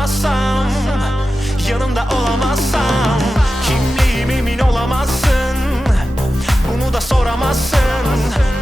olamazsam Yanımda olamazsam Kimliğim emin olamazsın Bunu da soramazsın.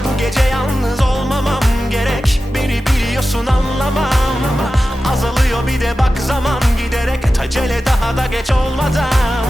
Bu gece yalnız olmamam gerek Beni biliyorsun anlamam. Azalıyor bir de bak zaman giderek Tacele daha da geç olmadan.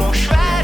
Boş ver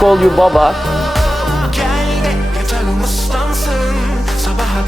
Call you Baba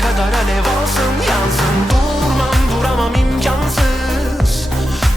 kadar alev alsın yansın. Durmam duramam imkansız.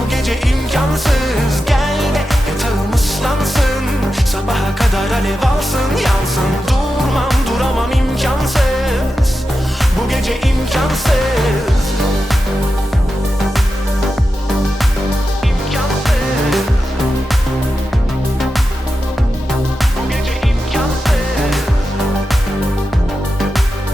Bu gece imkansız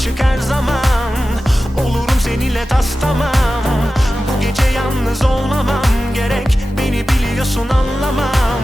açık her zaman. Olurum seninle tas tamam. Bu gece yalnız olmamam gerek Beni biliyorsun anlamam.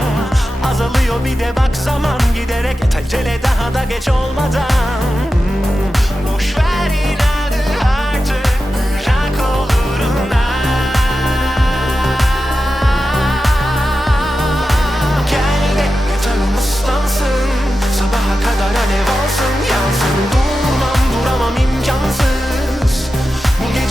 Azalıyor bir de bak zaman. Giderek Acele daha da geç olmadan